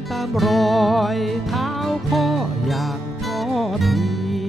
นตามรอยเท้าพ่ออย่างทอดเที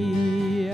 ย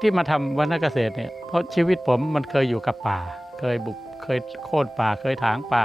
ที่มาทำวรรณเกษตรเนี่ยเพราะชีวิตผมมันเคยอยู่กับป่า เคยบุกเคยโค่นป่าเคยถางป่า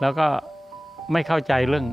แล้วก็ไม่เข้าใจเรื่อง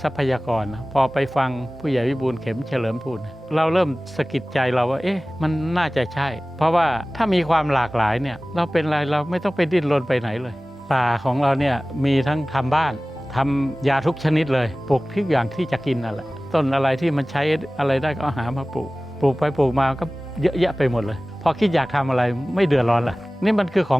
ทรัพยากรนะพอไปฟังผู้ใหญ่วิบูลเข็มเฉลิมพูดนเราเริ่มสะกิดใจเราว่า เอ๊ะ มันน่าจะใช่ เพราะว่าถ้ามีความหลากหลายเนี่ย เราเป็นอะไรเราไม่ต้องไปดิ้นรนไปไหนเลย ป่าของเราเนี่ยมีทั้งทำบ้านทำยาทุกชนิดเลย ปลูกทุกอย่างที่จะกินนั่นแหละ ต้นอะไรที่มันใช้อะไรได้ก็หามาปลูก ปลูกไปปลูกมาก็เยอะแยะไปหมดเลย พอคิดอยากทำอะไรไม่เดือดร้อนละนี่มันคือขอ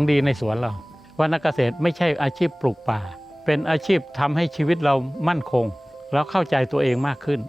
งดีในสวนเราวรรณเกษตรไม่ใช่อาชีพปลูกป่า เป็นอาชีพทำให้ชีวิตเรามั่นคง แล้วเข้าใจตัวเองมากขึ้น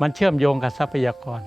มันเชื่อมโยงกับทรัพยากร